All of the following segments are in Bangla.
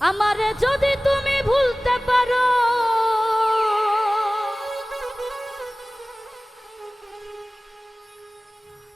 আমারে যদি তুমি ভুলতে পারো,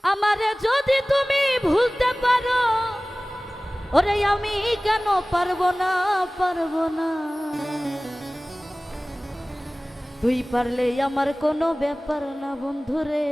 আমারে যদি তুমি ভুলতে পারো, ওরে আমি কেন পারব না পারব না? তুই পারলে আমার কোনো ব্যাপার না বন্ধুরে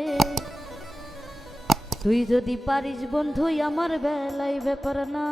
তুই যদি পারিস বন্ধুই আমার বেলায় ব্যাপার না।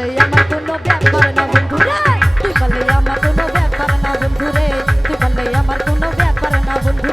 পালে আমার কোনো ব্যাপার না বন্ধু রে। তুই পালে আমার কোনো ব্যাপার না বন্ধু রে। তুই পালে আমার কোনো ব্যাপার না বন্ধু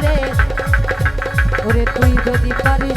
তুই যদি পারিস